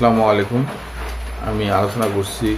আসসালামু আলাইকুম। আমি আলোচনা করছি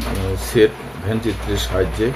সেট ভ্যান চিত্রের সাহায্যে।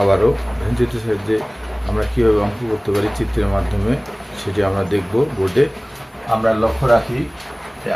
আবারও ভ্যান চিত্রের সাহায্যে আমরা কীভাবে অঙ্ক করতে পারি চিত্রের মাধ্যমে, সেটি আমরা দেখব বোর্ডে। আমরা লক্ষ্য রাখি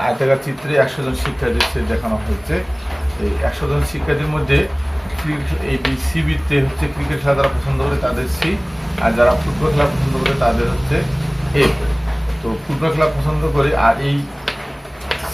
আয়তাকার চিত্রে একশো জন শিক্ষার্থীর সেট দেখানো হয়েছে। এই একশো জন শিক্ষার্থীর মধ্যে এই সিবিতে হচ্ছে ক্রিকেট খেলা যারা পছন্দ করে তাদের সি, আর যারা ফুটবল খেলা পছন্দ করে তাদের হচ্ছে এফ তো ফুটবল খেলা পছন্দ করে, আর এই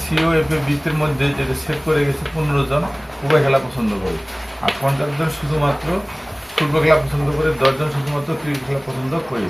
সিও এফ এর বৃত্তের মধ্যে যেটা সেট করে গেছে পনেরো জন, উভয় খেলা পছন্দ করে। আর পঞ্চাশ জন শুধুমাত্র ফুটবল খেলা পছন্দ করে দশজন শুধুমাত্র ক্রিকেট খেলা পছন্দ করে।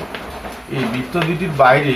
এই বৃত্ত দুটির বাইরে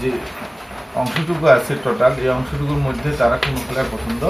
যে অংশটুকু আছে টোটাল এই অংশটুকুর মধ্যে তারা কোনো খেলায় পছন্দ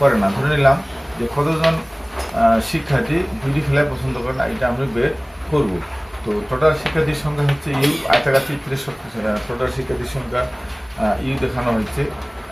করে না। ধরে নিলাম যে কতজন শিক্ষার্থী দুটি খেলায় পছন্দ করে না, এটা আমরা বের করব। তো টোটাল শিক্ষার্থীর সংখ্যা হচ্ছে ইউ, আয়তাকার চিত্রের টোটাল শিক্ষার্থীর সংখ্যা ইউ দেখানো হয়েছে।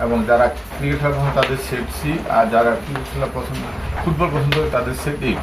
এবং যারা ক্রিকেট খেলা পছন্দ তাদের সেট সি আর যারা ক্রিকেট খেলা পছন্দ ফুটবল পছন্দ করে তাদের সেট এফ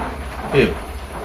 এফ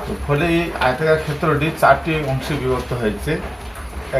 তো ফলে এই আয়তাকার ক্ষেত্রটি চারটি অংশে বিভক্ত হয়েছে।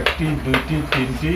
একটি, দুইটি, তিনটি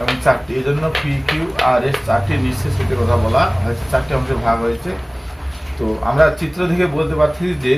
এবং চারটি। এই জন্য পি কিউ আর এস চারটি নিচে সেটের কথা বলা হয়েছে। চারটি অংশে ভাগ হয়েছে। তো আমরা চিত্র থেকে বলতে পারছি যে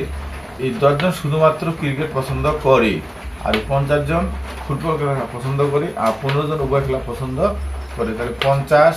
এই দশজন শুধুমাত্র ক্রিকেট পছন্দ করে। আর পঞ্চাশ জন ফুটবল খেলা পছন্দ করে, আর পনেরো জন উভয় খেলা পছন্দ করে। তাহলে পঞ্চাশ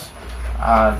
আর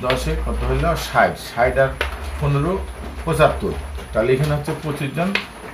দশে কত হইল? ষাট। ষাট আর পনেরো, পঁচাত্তর। তাহলে এখানে হচ্ছে পঁচিশ জন।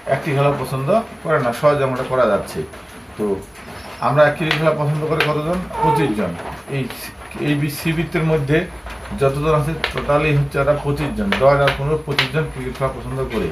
একটি খেলা পছন্দ করে না, সহজে আমরা করা যাচ্ছে। তো আমরা ক্রিকেট খেলা পছন্দ করে কতজন? পঁচিশ জন। এই এই সি বৃত্তের মধ্যে যতজন আছে, টোটালি হচ্ছে ওরা পঁচিশ জন। দশ আর পনেরো, পঁচিশ জন ক্রিকেট খেলা পছন্দ করে।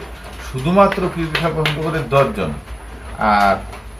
শুধুমাত্র ক্রিকেট খেলা পছন্দ করে দশজন আর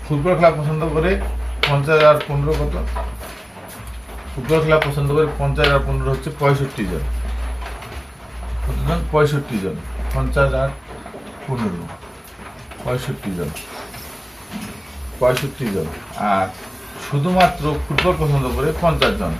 ফুটবল খেলা পছন্দ করে পঞ্চাশ আর পনেরো কত? ফুটবল খেলা পছন্দ করে পঞ্চাশ আর পনেরো হচ্ছে পঁয়ষট্টি জন। কতজন? পঁয়ষট্টি জন। পঞ্চাশ আর পনেরো। পঁয়ষট্টি জন। পঁয়ষট্টি জন। আর শুধুমাত্র ফুটবল পছন্দ করে পঞ্চাশ জন।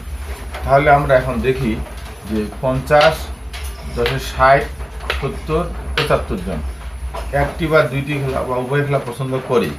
তাহলে আমরা এখন দেখি যে পঞ্চাশ দশে ষাট, সত্তর, পঁচাত্তর জন। একটি বা দুইটি খেলা বা উভয় খেলা পছন্দ করে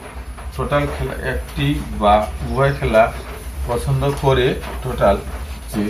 টোটাল খেলা একটি বা উভয় খেলা পছন্দ করে টোটাল যে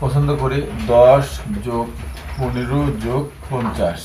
পছন্দ করে দশ যোগ পনেরো যোগ পঞ্চাশ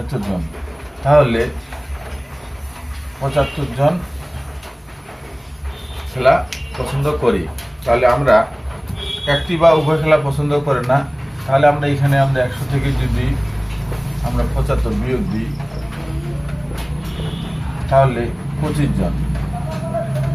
এতজন। তাহলে পঁচাত্তর জন খেলা পছন্দ করি। তাহলে আমরা একটি বা উভয় খেলা পছন্দ করে না, তাহলে আমরা এখানে আমরা একশো থেকে যদি আমরা পঁচাত্তর বিয়োগ দিই, তাহলে পঁচিশ জন।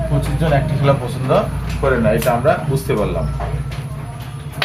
পঁচিশ জন একটি খেলা পছন্দ করে না, এটা আমরা বুঝতে পারলাম।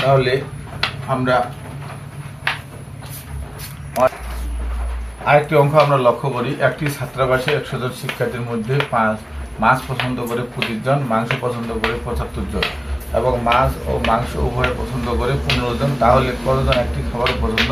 তাহলে আমরা আরেকটি অঙ্ক আমরা লক্ষ্য করি। একটি ছাত্রাবাসে একশো জন শিক্ষার্থীর মধ্যে পাঁচ, মাছ পছন্দ করে পঁচিশ জন, মাংস পছন্দ করে পঁচাত্তর জন এবং মাছ ও মাংস উভয় পছন্দ করে পনেরো জন। তাহলে কতজন একটি খাবার পছন্দ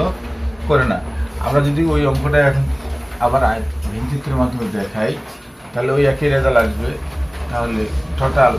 করে না? আমরা যদি ওই অঙ্কটা এখন আবার ভিনচিত্রের মাধ্যমে দেখাই, তাহলে ওই একই রেজাল্ট আসবে। তাহলে টোটাল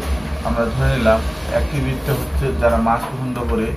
আমরা ধরে নিলাম একটি বৃত্তে হচ্ছে যারা মাছ পছন্দ করে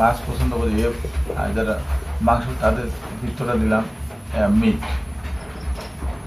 মাছ পছন্দ করে এফ আর যারা মাংস, তাদের বৃত্তটা দিলাম মিট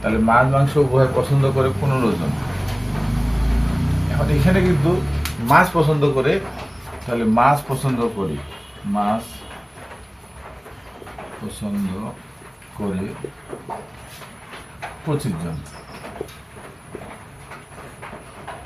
তাহলে মাছ, মাংস উভয় পছন্দ করে পনেরো জন। এখন এখানে কিন্তু মাছ পছন্দ করে, তাহলে মাছ পছন্দ করি, মাছ পছন্দ করে পঁচিশ জন।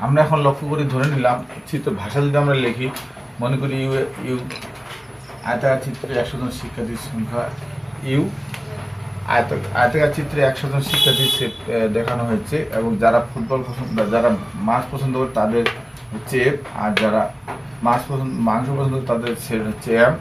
আমরা এখন লক্ষ্য করে ধরে নিলাম, চিত্র ভাষা যদি আমরা লিখি, মনে করি ইউ ইউ, আয়তাকার চিত্রে একশো জন শিক্ষার্থীর সংখ্যা, ইউ আয়ত আয়তাকার চিত্রে একশো জন শিক্ষার্থী দেখানো হয়েছে এবং যারা ফুটবল পছন্দ যারা মাছ পছন্দ করে তাদের হচ্ছে এফ, আর যারা মাছ পছন্দ, মাংস পছন্দ করে তাদের সেট হচ্ছে এম।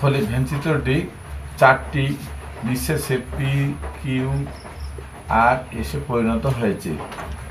ফলে ভ্যান চিত্রটি চারটি নিঃশ্বাস পি, কিউ, আর এসে পরিণত হয়েছে।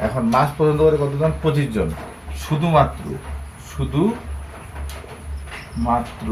এখন মাছ পছন্দ করে কতজন? পঁচিশ জন। শুধুমাত্র, শুধু মাত্র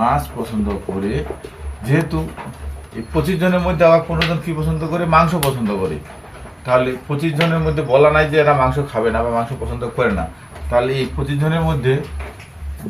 মাছ পছন্দ করে, যেহেতু এই পঁচিশ জনের মধ্যে আবার পনেরো জন কী পছন্দ করে? মাংস পছন্দ করে। তাহলে পঁচিশ জনের মধ্যে বলা নাই যে এরা মাংস খাবে না বা মাংস পছন্দ করে না। তাহলে এই পঁচিশ জনের মধ্যে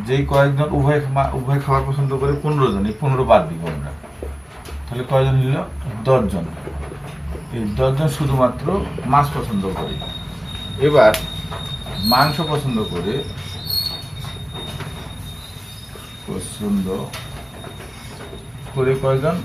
যেই কয়েকজন উভয় উভয় খাবার পছন্দ করে পনেরো জন, এই পনেরো বাদ দিব আমরা। তাহলে কয়জন নিল? দশজন। দশজন শুধুমাত্র মাছ পছন্দ করে। এবার মাংস পছন্দ করে। পছন্দ করে কয়জন?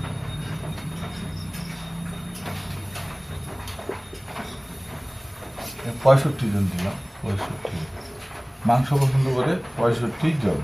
পঁয়ষট্টি জন দিলাম, পঁয়ষট্টি। মাংস পছন্দ করে পঁয়ষট্টি জন।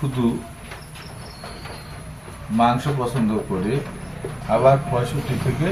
শুধু মাংস পছন্দ করে আবার পঁয়ষট্টি থেকে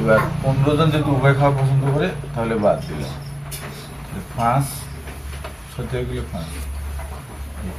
এবার পনেরো জন যদি উভয় খাওয়া পছন্দ করে, তাহলে বাদ তাহলে পাঁচ সতেরো গেলে পাঁচ।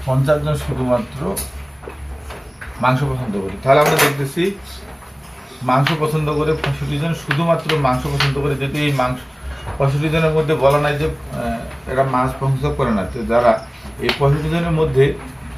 পঞ্চাশ জন শুধুমাত্র মাংস পছন্দ করি। তাহলে আমরা দেখতেছি, মাংস পছন্দ করে পঁয়ষট্টি জন শুধুমাত্র মাংস পছন্দ করে, যেহেতু এই মাংস, পঁয়ষট্টি জনের মধ্যে বলা নাই যে এরা মাছ পছন্দ করে না। তো যারা এই পঁয়ষট্টি জনের মধ্যে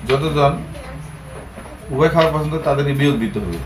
যতজন উভয় খাওয়া পছন্দ তাদেরকে বিয়োগ দিতে হবে।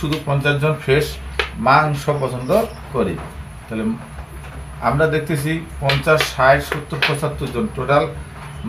শুধু পঞ্চাশ জন ফ্রেশ মাংস পছন্দ করি। তাহলে আমরা দেখতেছি পঞ্চাশ, ষাট, সত্তর, পঁচাত্তর জন টোটাল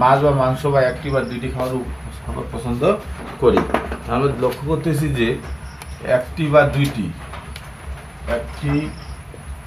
মাছ বা মাংস বা একটি বা দুইটি খাবার খাবার পছন্দ করি। আমরা লক্ষ্য করতেছি যে একটি বা দুইটি, একটি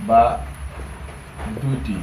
বা দুইটি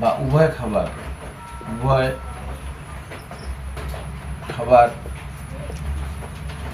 বা উভয় খাবার উভয় খাবার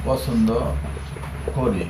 পছন্দ করি।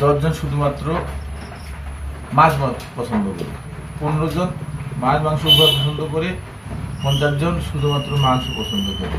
দশজন শুধুমাত্র মাছ পছন্দ করে। পনেরো জন মাছ মাংস পছন্দ করে পঞ্চাশ জন শুধুমাত্র মাংস পছন্দ করে।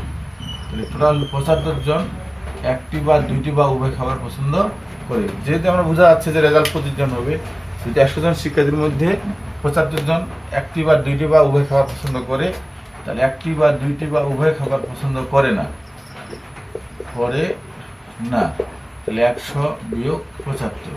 তাহলে টোটাল পঁচাত্তর জন একটি বা দুইটি বা উভয় খাবার পছন্দ করে। যেহেতু আমরা বোঝা যাচ্ছে যে রেজাল্ট পঁচিশ জন হবে যদি একশো জন শিক্ষার্থীর মধ্যে পঁচাত্তর জন একটি বা দুইটি বা উভয় খাবার পছন্দ করে, তাহলে একটি বা দুইটি বা উভয় খাবার পছন্দ করে না। করে না। তাহলে একশো বিয়োগ পঁচাত্তর।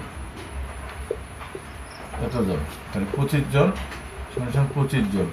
কতজন তাহলে পঁচিশ জন সমান পঁচিশ জন।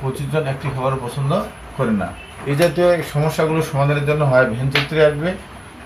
পঁচিশ জন একটি খাবার পছন্দ করে না। এই জাতীয় সমস্যাগুলো সমাধানের জন্য হয় ভেন চিত্রে আসবে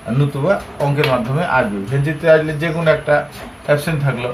আর নতুবা অঙ্কের মাধ্যমে আসবে। ভেন চিত্রে আসলে যে কোনো একটা অ্যাবসেন্ট থাকল।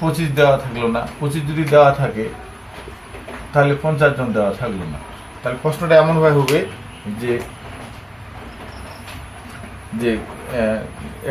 পঁচিশ দেওয়া থাকল না। পঁচিশ যদি দেওয়া থাকে, তাহলে পঞ্চাশ জন দেওয়া থাকল না। তাহলে প্রশ্নটা এমনভাবে হবে যে যে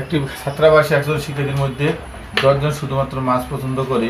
একটি ছাত্রাবাসে একজন শিক্ষার্থীর মধ্যে দশজন শুধুমাত্র মাছ পছন্দ করে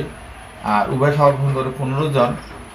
আর উভয় খাবার পছন্দ করে পনেরো জন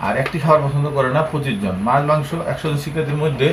আর একটি খাবার পছন্দ করে না পঁচিশ জন। মাছ, মাংস, একশো জন শিক্ষার্থীর মধ্যে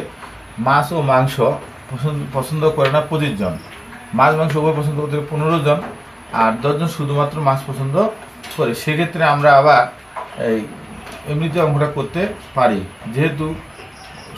মাছ ও মাংস পছন্দ পছন্দ করে না পঁচিশ জন। মাছ, মাংস উভয় পছন্দ করতে পনেরো জন আর দশজন শুধুমাত্র মাছ পছন্দ করে। সেক্ষেত্রে আমরা আবার এই এমনিতে অঙ্কটা করতে পারি। যেহেতু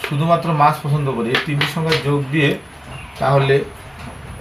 শুধুমাত্র মাছ পছন্দ করি, এই তিনটি সংখ্যা যোগ দিয়ে তাহলে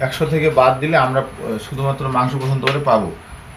একশো থেকে বাদ দিলে আমরা শুধুমাত্র মাংস পছন্দ করে পাবো।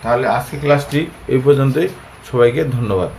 তাহলে আজকে ক্লাসটি এই পর্যন্তই। সবাইকে ধন্যবাদ।